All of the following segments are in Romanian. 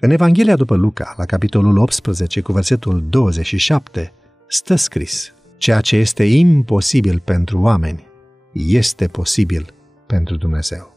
În Evanghelia după Luca, la capitolul 18, cu versetul 27, stă scris, ceea ce este imposibil pentru oameni, este posibil pentru Dumnezeu.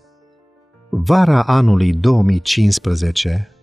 Vara anului 2015,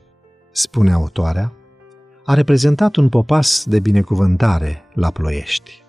spune autoarea, a reprezentat un popas de binecuvântare la ploiești.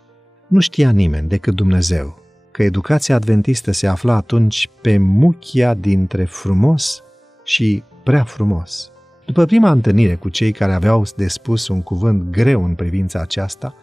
Nu știa nimeni decât Dumnezeu că educația adventistă se afla atunci pe muchia dintre frumos și prea frumos. După prima întâlnire cu cei care aveau de spus un cuvânt greu în privința aceasta,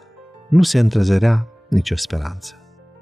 nu se întrezărea nicio speranță.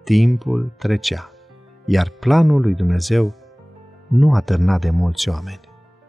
Timpul trecea, iar planul lui Dumnezeu nu atârna de mulți oameni.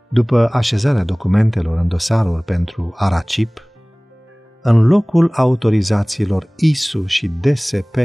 După așezarea documentelor în dosarul pentru Aracip, în locul autorizațiilor ISU și DSP,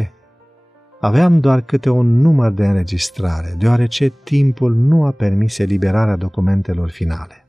aveam doar câte un număr de înregistrare, deoarece timpul nu a permis eliberarea documentelor finale.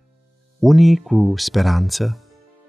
Unii cu speranță,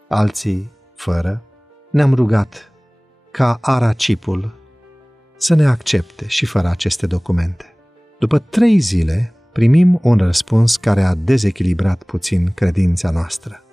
alții fără, ne-am rugat ca Aracipul să ne accepte și fără aceste documente. După trei zile, primim un răspuns care a dezechilibrat puțin credința noastră.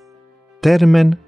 Termen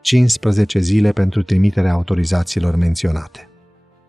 15 zile pentru trimiterea autorizațiilor menționate.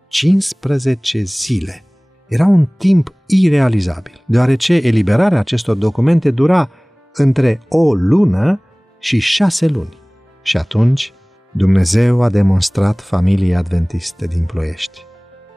15 zile. Era un timp irealizabil, deoarece eliberarea acestor documente dura între o lună și șase luni. Și atunci Dumnezeu a demonstrat familiei adventiste din Ploiești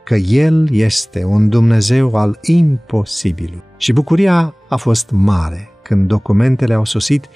că El este un Dumnezeu al imposibilului. Și bucuria a fost mare când documentele au sosit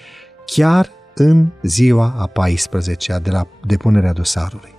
chiar în ziua a 14-a de la depunerea dosarului.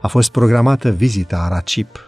A fost programată vizita a Racip.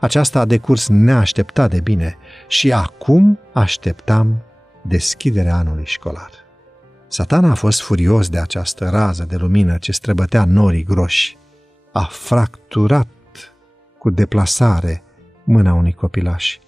Aceasta a decurs neașteptat de bine și acum așteptam deschiderea anului școlar. Satana a fost furios de această rază de lumină ce străbătea norii groși. A fracturat cu deplasare mâna unui copilaș.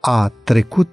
A trecut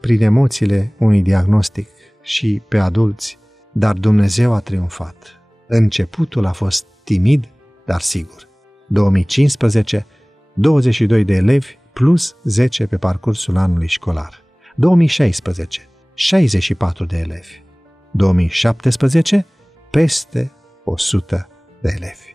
prin emoțiile unui diagnostic și pe adulți, dar Dumnezeu a triumfat. Începutul a fost timid, dar sigur. 2015, 22 de elevi plus 10 pe parcursul anului școlar. 2016, 64 de elevi. 2017, peste 100 de elevi.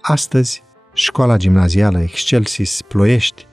Astăzi, școala gimnazială Excelsis Ploiești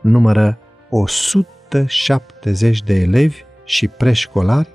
numără 170 de elevi și preșcolari,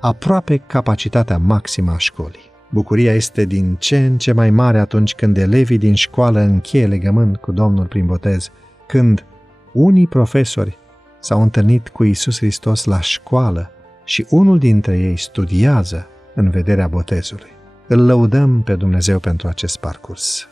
aproape capacitatea maximă a școlii. Bucuria este din ce în ce mai mare atunci când elevii din școală încheie legământ cu Domnul prin botez, când unii profesori s-au întâlnit cu Isus Hristos la școală și unul dintre ei studiază în vederea botezului. Îl lăudăm pe Dumnezeu pentru acest parcurs.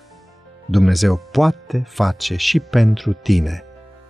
Dumnezeu poate face și pentru tine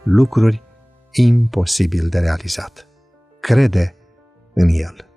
lucruri imposibil de realizat. Crede în El.